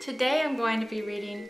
Today I'm going to be reading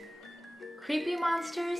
Creepy Monsters,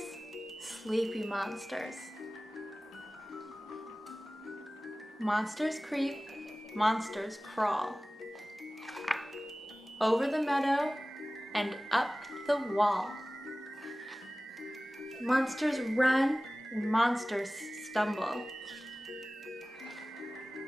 Sleepy Monsters. Monsters creep, monsters crawl. Over the meadow and up the wall. Monsters run monsters stumble.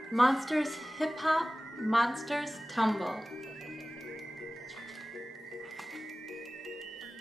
Monsters hip hop, monsters tumble.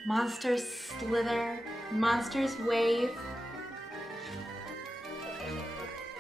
Monsters slither, monsters wave.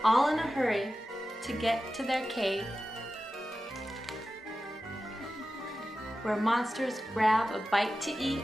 All in a hurry to get to their cave. Where monsters grab a bite to eat.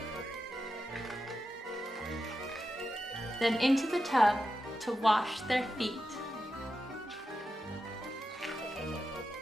Then into the tub to wash their feet.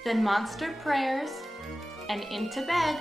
Then monster prayers and into bed.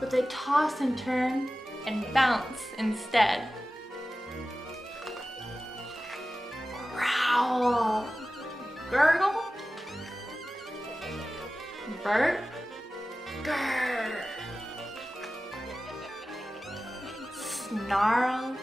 But they toss and turn and bounce instead. Growl, gurgle, burp, grr, snarl,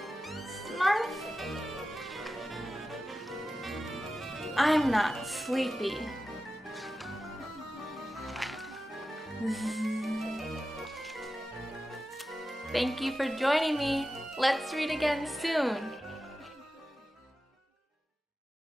snarf. I'm not sleepy. Thank you for joining me. Let's read again soon.